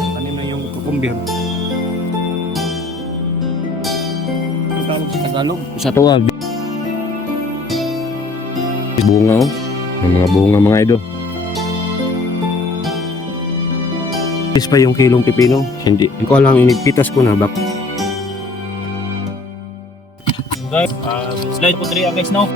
Tanim na yung kukumbir. Ang tawag sa Tagalog? Sa tuwa. Bunga oh. Mga bunga mga idol. Is pa yung kilong pipino. Hindi. Ko lang inigpitas ko na bak. Guys, uh, slide po 3 guys no.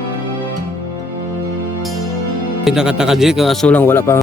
Nakataka di kaso lang wala pa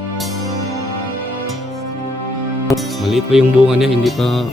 Maliit pa yung bunga niya, hindi pa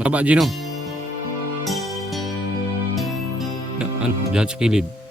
Maraba, Gino. Ano, dyan sa kilid.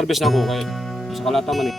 Marbis na ako kaya sa kalata man eh.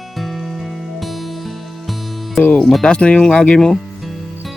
So, mataas na yung agi mo.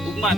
Ugman.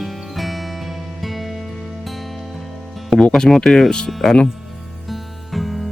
Bukas mo to ano.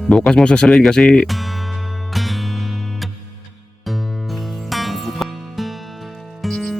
Bukas mo sasalin kasi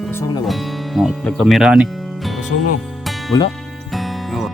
Rasaw na ba? Oh, nagkamera ni. Rasaw na. Wala. Oo.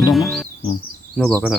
Wala na. Ano ba ka na?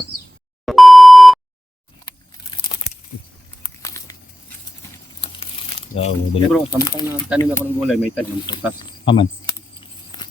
Yeah, Eh, bro, samtang na tanim ako ng gulay, may tanim prutas. Aman.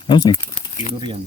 Ano sa'yo? Durian.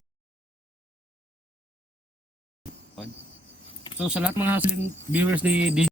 So sa lahat mga viewers ni DJ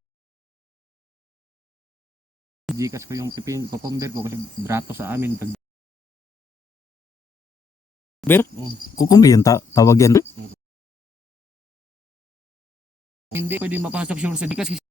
Gcash ko yung pipin, cucumber ko kasi brato sa amin. Tag Kukumbi yan, ta tawag yan. Hindi pwede mapasok sure sa Gcash kasi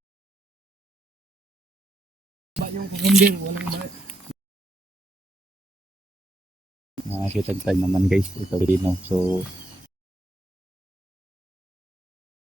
ba yung cucumber, walang ba. Nakakita tayo naman guys. Ito Rino. So,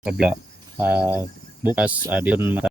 kabla. Ah, bukas, ah, dito mata.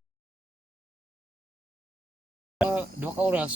Uh, dua ka oras.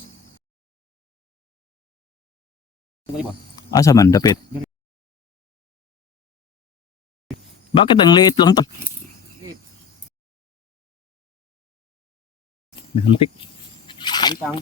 Asa man, dapit. Bakit ang liit lang to? May hantik. Alitang.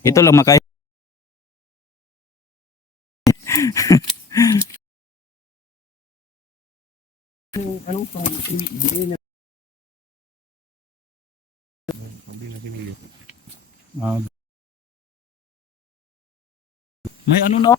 Ito lang makain. Anong pang hindi na Sabi na si. Ah. may ano na?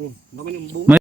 Oh, naman yung bunga.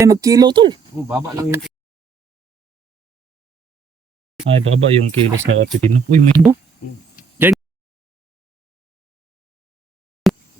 May magkilo tol. Oh, baba lang yung Ay, baba yung kilos na pipino. Uy, may bo.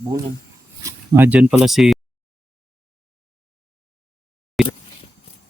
bunga. Ah, dyan pala si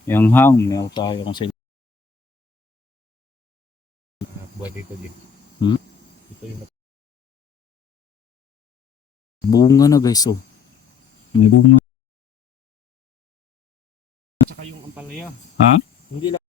yung hang. May tayo kung sila. Buhay dito di. Hmm? Ito yung Bunga na guys, oh. May bunga. Saka yung ampalaya. Ha? Hindi lang.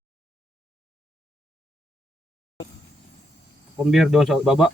Kumbir doon sa baba.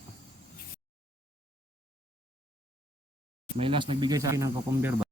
May last nagbigay sa akin ng kukumbir ba?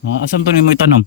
Ah, asan to ni mo itanong?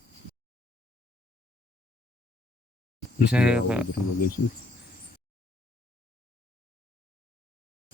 Isa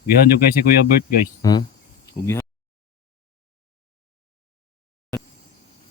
Gihan yung guys si Kuya Bert guys. Ha? Kugihan.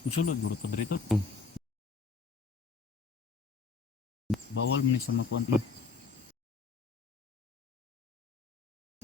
Sulod, guro to dito. Bawal mo ni sa makuan.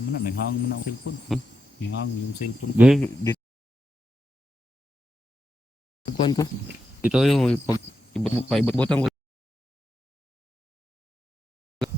Ano na, may hang mo na ang cellphone. Hmm? May hang yung cellphone. Dito. Kuan ko. Ito yung pag ibot mo paibot-botan ko.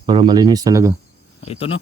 Para malinis talaga. Ah, Ito no.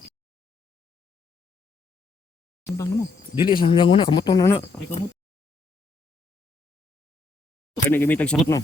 Ang mo. Dili sa hanggang una kamutong na na. Ikaw mo. Kani gimitag sabot no.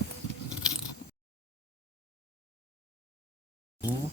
Oo.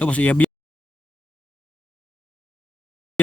Tapos iyabi.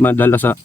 Madala sa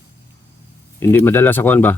hindi madala sa kuan ba?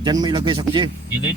Diyan mo ilagay sa kutsi. Gilid.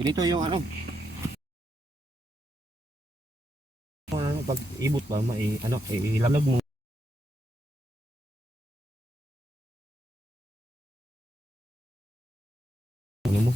Ganito yung ano. Ano, pag ibot ba, mai, ano, ilalag mo. Ano mo?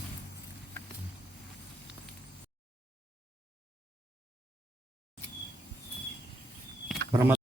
Para mat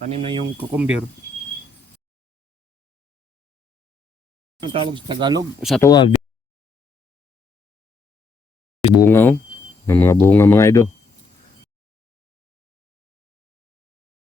tanim na yung cucumber. Ang tawag sa Tagalog? Sa tuwa. Bunga oh. Ng mga bunga mga ido.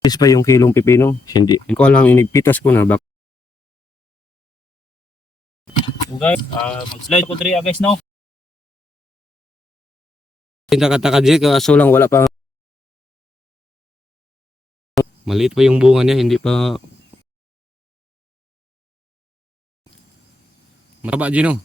Is pa yung kilong pipino. Hindi. Hindi ko alam, inigpitas ko na. Bak So guys, ah, mag-slide ko diri ah, guys no. Taka-taka Jay, kaso lang wala pa. Maliit pa yung bunga niya, hindi pa. Mataba, Gino.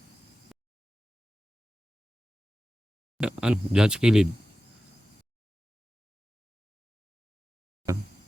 Ano, judge kilid.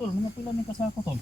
Tol, mga pila ni kasako tol.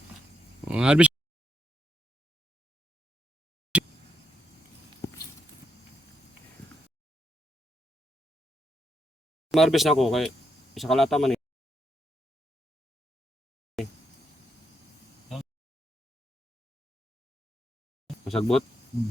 Ang harvest. Marbes na ako kay isa kalata man eh. Masagbot? Hmm.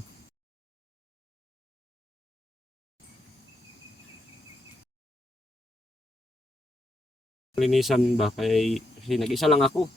Linisan ba kay kasi nag-isa lang ako.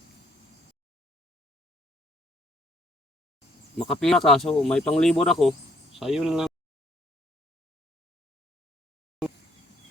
Makapira ka so may panglibor ako. Sayo na lang.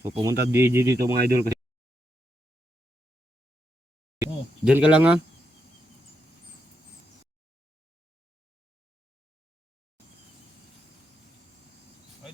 So pumunta DJ dito mga idol kasi. Oh. Diyan ka lang ha.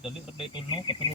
Dali ra day tol no, katuro.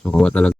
So kawa talaga.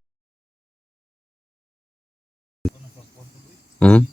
Hmm?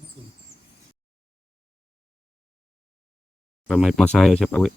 Pa may masaya siya pa uwi.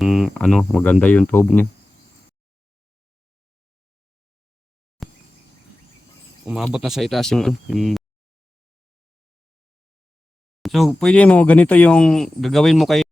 Hmm, ano, maganda yung tube niya. Umabot na sa itaas yung, yung So, pwede mo ganito yung gagawin mo kay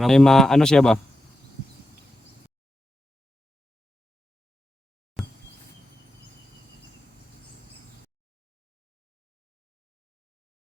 may ma ano siya ba?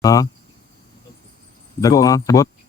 Ha? Dago nga, sabot.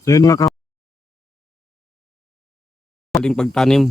So yun mga ka Aling pagtanim.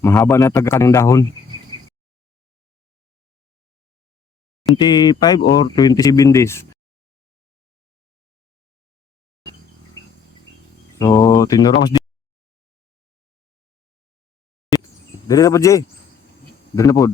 Mahaba na taga ng dahon. 25 or 27 days. So, tinuro ko si Dali na po, Jay. Dali na po.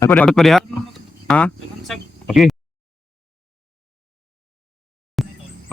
Ano pa, dapat pa diha? Ha? Okay.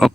Oh.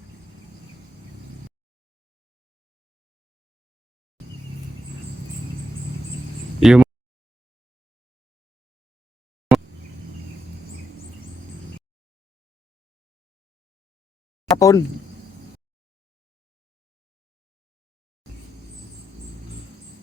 Yung Hapon.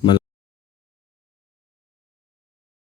Mal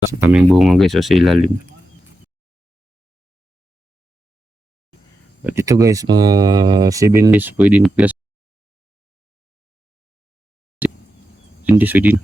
sa kaming bunga guys o sa ilalim. At ito guys, mga 7 days pwede na plus. 7 days pwede.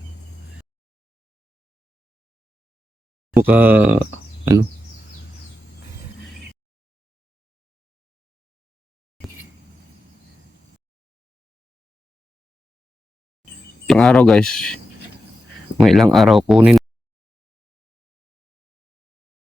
Buka, ano, Ilang araw guys. May ilang araw kunin.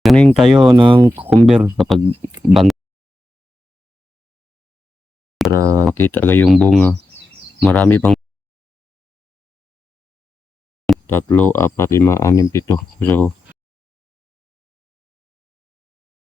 Ganing tayo ng cucumber kapag ban para makita kayo yung bunga. Marami pang tatlo, apat, lima, anim, pito. So,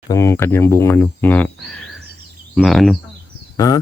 ang kanyang buong ano nga maano ha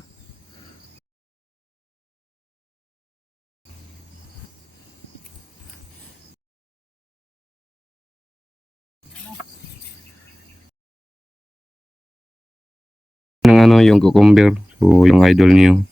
ng ano yung cucumber so yung idol niyo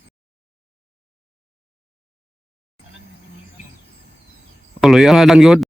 Tuloy ang adan good.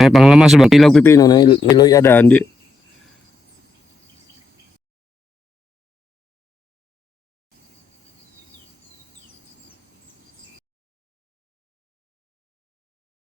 Ay panglamas ba kilaw pipino na il- iloy adan di.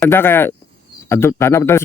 Anda kaya adto tanap ta sa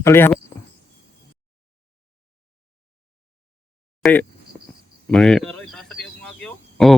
Ay, may Oh.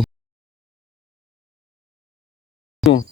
Oh.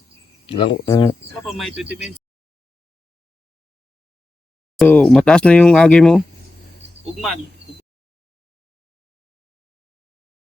Lang, uh, Kapag may 20 minutes, so, mataas na yung agi mo. ugman.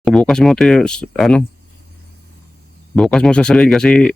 Bukas mo to yung, s- ano, bukas mo sasalin kasi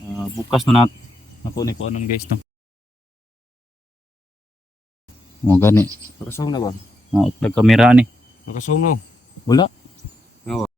Ah, bukas na nat. Ako ni ko anong guys to. Mo gani. Nakasaw na ba? Mo nag kamera ni. Nakasaw na. Wala. Nga,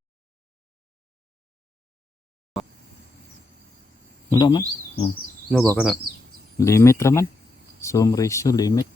Wala man. Ano ba ka na? Limit raman. Zoom ratio limit.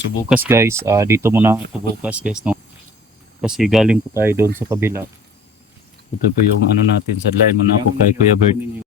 So bukas guys, ah, dito muna ako bukas guys no. Kasi galing po tayo doon sa kabila. Ito po yung ano natin, sadlain muna ako kay Kuya Bert.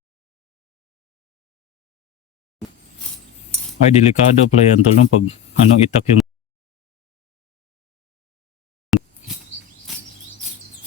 Ay, delikado pala yan tol pag ano itak yung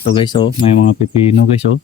So guys oh, may mga pipino guys oh.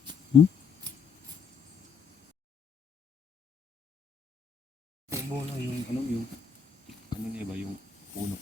Lang yung, ano, yung, ano ba, yung puno.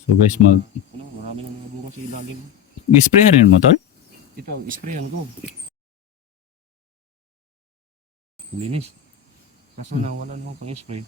So guys, mag Ano, marami na mga bunga sa ilalim. spray rin mo tol? Ito, sprayan ko. Linis. Kaso na, wala namang pang spray.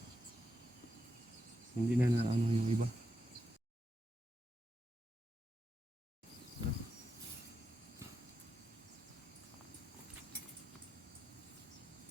Hindi na na ano yung iba.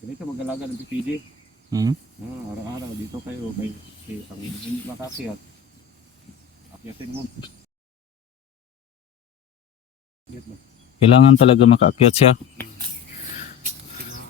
Ganito mag-alaga ng PPD. Hmm? Ah, araw-araw dito kayo may may ang hindi makakyat. Akyatin mo. Kailangan talaga makaakyat siya.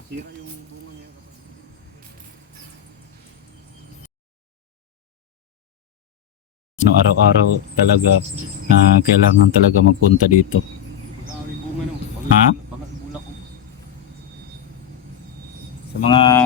Sira yung bunga niya kapag No, araw-araw talaga na kailangan talaga magpunta dito. Ha? Sa mga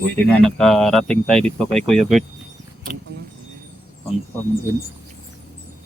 Buti nga nakarating tayo dito kay Kuya Bert. Pang Pang pang din.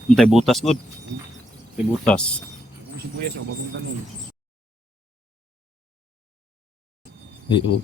Antay butas good. Antay butas. Kung si Kuya siya, bagong tanong. Ay, oh.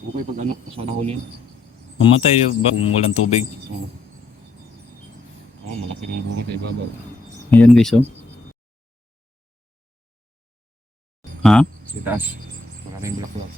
Okay pag ano, sa dahon yan. Mamatay ba kung walang tubig? Oo. Oh, malaki ng bunga sa ibabaw. Ayan guys oh. Ha? Sa taas. Maraming bulaklak.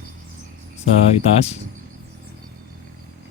Sa itaas?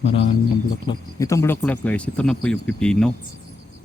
Maraming bulaklak. Itong bulaklak guys, ito na po yung pipino.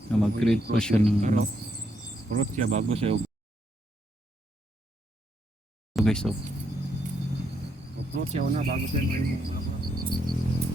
Na mag-create po siya ng ano. Kurot siya bago siya. Ito guys oh. Kurot siya una bago siya may.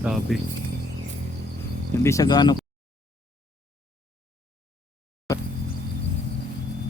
Grabe. Hindi siya gaano.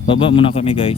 Baba muna kami guys.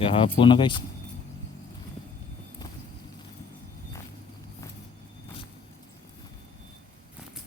Kaya hapon na guys.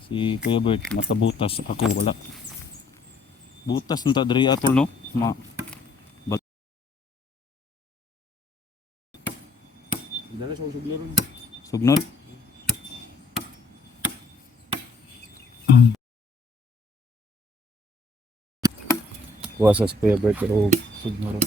Si Kuya Bert nakabutas ako wala. Butas nta diri atol no. Ma Dala usog ron. sugnod. Kuwasa si Kuya Bert pero sugnod.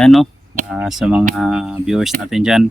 Ano, ah, sa mga viewers natin dyan,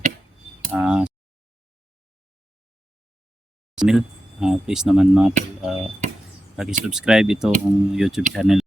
ah, channel, ah, please naman mga tol, ah, lagi-subscribe itong YouTube channel.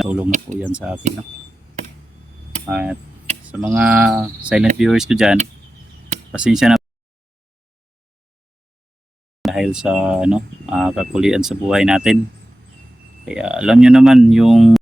Tulong na po yan sa akin. No? At sa mga silent viewers ko dyan, pasensya na dahil sa ano, ah, kakulian sa buhay natin. Kaya alam nyo naman yung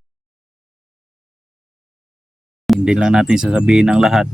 hindi lang natin sasabihin ang lahat.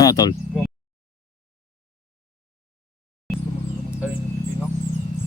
ano tol?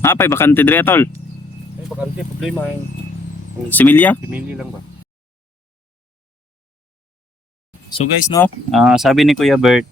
Ah, pa'y bakante dire tol. Ay, bakante, problema yung Similya? pimili lang ba? So guys no, ah, sabi ni Kuya Bert,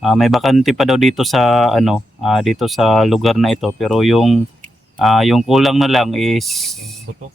ah, may bakante pa daw dito sa ano, ah, dito sa lugar na ito pero yung ah, yung kulang na lang is Yung buto.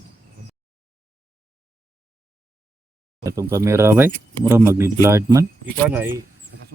itong camera ba? Mura magni-blurred man. Ikaw na eh.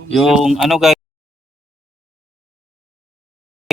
Yung ano guys,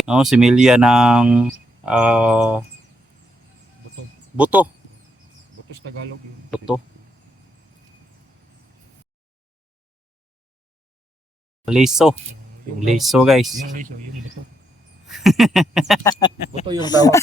no, similya ng ah, Buto. buto. Buto sa Tagalog yun. Buto. Leso. Yung leso guys. Yung leso, yung buto. buto yung tawag.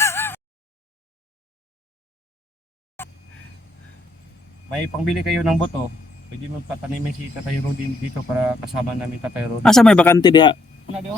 May pangbili kayo ng buto. Pwede mo patanimin si Tatay Rodin dito para kasama namin Tatay Rodin. Asa may bakante diha? Po nga daw.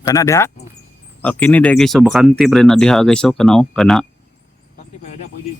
Kana diha? Okay ni guys so bakante pre na diha guys so kana oh kana.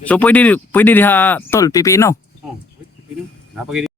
So pwede pwede diha tol pipino. Oh, lang yun.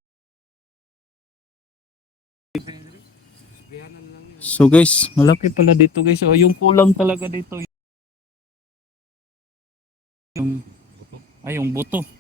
So guys, malaki pala dito guys. So yung kulang talaga dito yung Buto. ay yung buto.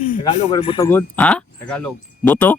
Tagalog ano buto good? Ha? Tagalog. Buto?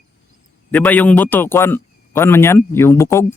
'Di ba yung buto kuan kuan man yan? Yung bukog?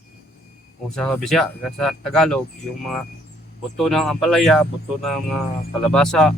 Kung sa Bisaya, sa Tagalog, yung mga buto ng ampalaya, buto ng mga kalabasa.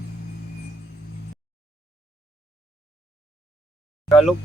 Tagalog,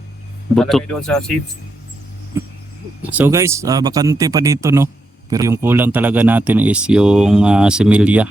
Buto. talagay doon sa seeds. So guys, ah, bakante pa dito no. Pero yung kulang talaga natin is yung ah, similya.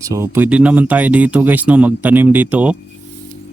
So pwede naman tayo dito guys no, magtanim dito oh.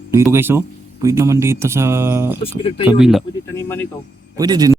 Dito guys oh. Pwede naman dito sa Tapos pwede tayo, kabila. pwede taniman ito. Pwede din.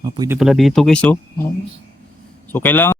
Ah, pwede pala dito guys oh. So kailangan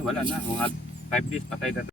Wala na, mga 5 days patay na.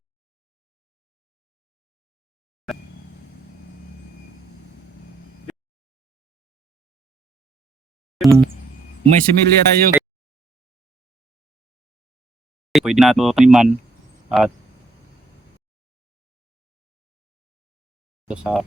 may similya tayo. Pwede na ito taniman at ito sa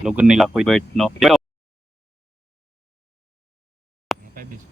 lugar nila Kuya Bert no. Pero Mga 5 days.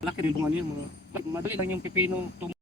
Malaki rin bunga niya, mga madali lang yung pipino tum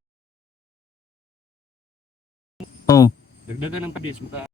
Oh. Dagdagan ng padis, maka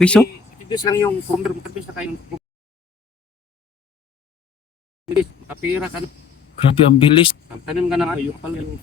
piso? Itis lang yung former mo na kayo Bilis, makapira ka. Grabe ang bilis. Tanim ka na nga, yung pala yung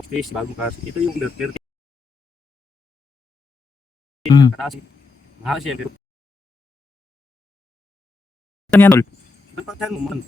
space bago ka. Ito yung 30. Mm. Kasi, mahal siya. Pero, Ano yan tol? napagtan mo man.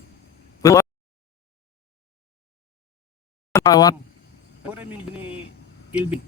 Kawat. Ito rin yung ni Kilvin.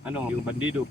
Ano, yung bandido.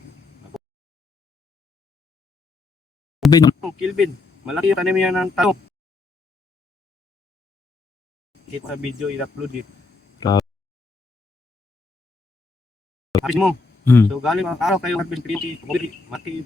Bin. Oh, Kilvin. Malaki yung tanim yan ng tao. Kita video, i-upload it. Grabe. Habis mo. Hmm. So, galing ang araw kayo harbin pretty, mati.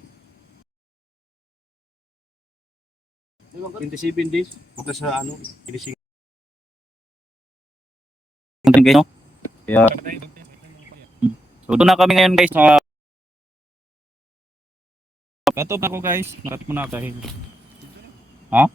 27 days. Punta sa ano, finising. Tingnan guys no. Kaya so doon na kami ngayon guys sa Kato na ako guys. Nakat mo na dahil. Ha?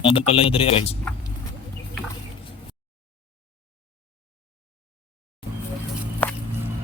Nandun pala yung diri guys.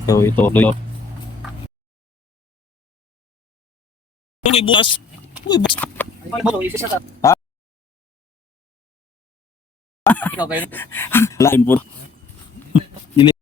So ito ito. Uy, bukas. Uy, bukas. Ha? Lain po. Dili.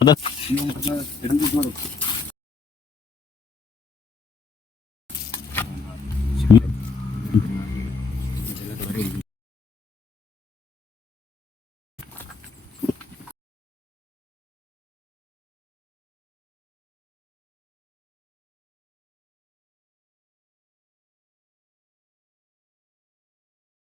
Yung, uh,